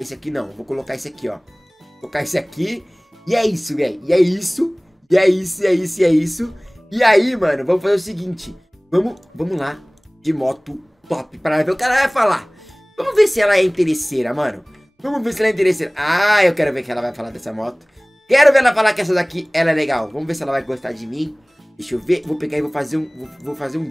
Esse aqui não, vou colocar esse aqui, ó. Vou colocar esse aqui. E é isso, velho. E é isso. E é isso, e é isso, e é isso. E aí, mano, vamos fazer o seguinte. Vamos, vamos lá de moto top para ver o que ela vai falar. Vamos ver se ela é interesseira, mano. Vamos ver se ela é interesseira. Ah, eu quero ver o que ela vai falar dessa moto. Quero ver ela falar que essa daqui ela é legal. Vamos ver se ela vai gostar de mim. Deixa eu ver. Vou pegar e vou fazer um, vou, vou fazer um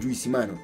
juice, mano.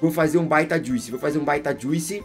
Vou fazer um baita juice. Vou fazer um baita juice.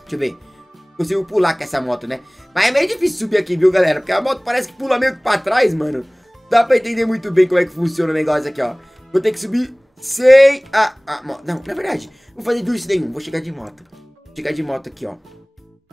Deixa eu ver. Consigo pular com essa moto, né? Mas é meio difícil subir aqui, viu, galera? Porque a moto parece que pula meio que pra trás, mano. Dá pra entender muito bem como é que funciona o negócio aqui, ó. Vou ter que subir sem a, a. Não, na verdade, não vou fazer juice nenhum. Vou chegar de moto. Vou chegar de moto aqui, ó.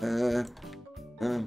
Ah, ah.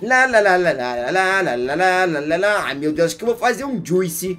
Lá, lá, lá, lá, lá, lá, lá, lá, lá, lá, lá. Ai, meu Deus, acho que eu vou fazer um juice.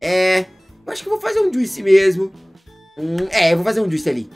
É, eu acho que eu vou fazer um juice mesmo. Hum, é, eu vou fazer um juice ali.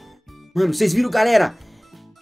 Mano, vocês viram, galera?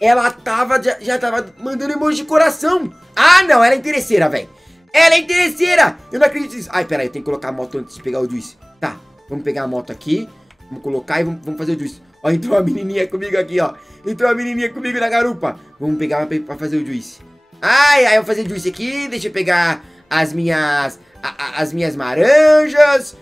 Ela tava, já, já tava mandando emoji de coração. Ah, não, ela é interesseira, velho. Ela é interesseira. Eu não acredito nisso. Ai, pera aí, eu tenho que colocar a moto antes de pegar o juice. Tá, vamos pegar a moto aqui. Vamos colocar e vamos, vamos fazer o juice. Ó, entrou uma menininha comigo aqui, ó. Entrou uma menininha comigo na garupa. Vamos pegar pra, pra fazer o juice. Ai, ai, eu vou fazer juice aqui. Deixa eu pegar as minhas... a- a- as minhas laranjas.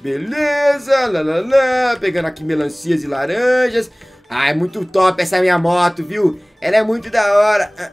Beleza, lá, lá, lá. Pegando aqui melancias e laranjas. Ai, muito top essa minha moto, viu? Ela é muito da hora. Ah,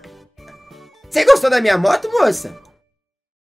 Você gostou da minha moto, moça?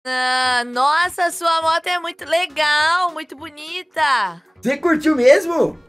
Ah, nossa, sua moto é muito legal, muito bonita. Você curtiu mesmo?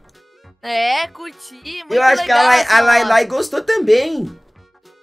É, curti, muito eu acho que a, Lai, a Lai moto. Lai gostou também.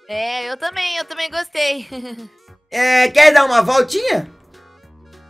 É, eu também, eu também gostei. É, quer dar uma voltinha?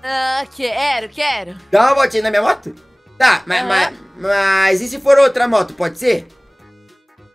Ah, quero, quero. Dá uma voltinha na minha moto? Tá, mas, Aham. mas, mas e se for outra moto, pode ser?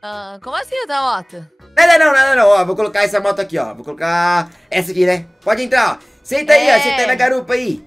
Ah, como assim outra moto? Não, não, não, não, não, não, ó, vou colocar essa moto aqui, ó, vou colocar essa aqui, né? Pode entrar, ó, senta aí, ó, É. senta aí na garupa aí.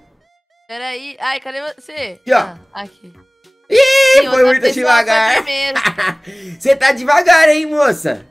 Peraí. Ai, cadê você? Aqui, ó. Ah, aqui. Ih, Sim, foi outra muito pessoa devagar. primeiro. Você tá devagar, hein, moça?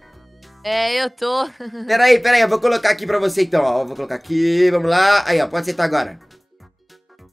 É, eu tô. Peraí, peraí, eu vou colocar aqui pra você então, ó. Eu vou colocar aqui, vamos lá. Aí, ó, pode sentar agora.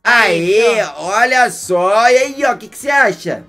Aê, olha só. E aí, ó, o que, que você acha?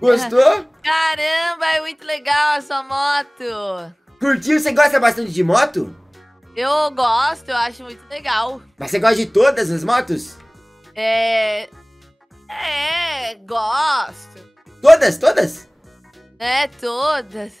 Gostou? Caramba, é muito legal a sua moto. Curtiu? Você gosta bastante de moto? Eu gosto, eu acho muito legal. Mas você gosta de todas as motos? É. É, gosto. Todas, todas? É, todas.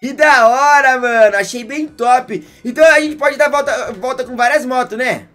Que da hora, mano. Achei bem top. Então a gente pode dar volta, volta com várias motos, né?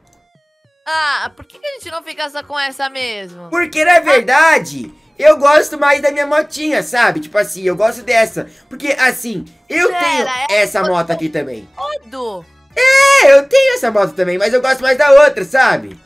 Ah, por que, que a gente não fica só com essa mesmo? Porque na verdade, eu gosto mais da minha motinha, sabe? Tipo assim, eu gosto dessa. Porque assim, eu Pera, tenho é essa moto aqui também. Tudo. É, eu tenho essa moto também, mas eu gosto mais da outra, sabe?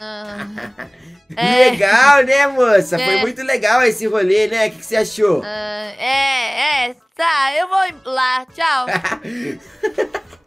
Ah, É. Legal, né, moça? Foi É. muito legal esse rolê, né? O que, que você achou? ah, é, é, tá, eu vou lá, tchau.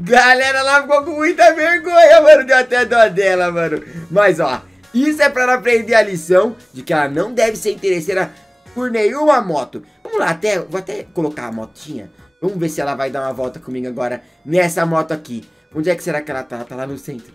Galera lá ficou com muita vergonha, mano. Deu até dó dela, mano. Mas, ó, isso é pra ela aprender a lição de que ela não deve ser interesseira por nenhuma moto. Vamos lá, até, vou até colocar a motinha. Vamos ver se ela vai dar uma volta comigo agora nessa moto aqui. Onde é que será que ela tá? Ela tá lá no centro.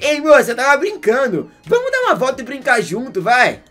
Ei, moça, eu tava brincando. Vamos dar uma volta e brincar junto, vai.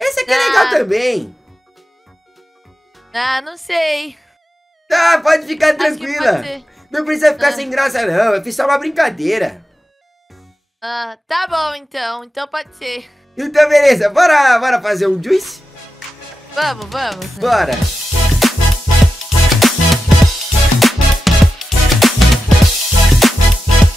Essa aqui é Ah. legal também. Ah, não sei. Tá, pode ficar tranquila. pode. Não precisa ficar Ah. sem graça, não. Eu fiz só uma brincadeira. Ah, tá bom então, então pode ser. Então, beleza. Bora, bora fazer um juice? Vamos, vamos. Bora.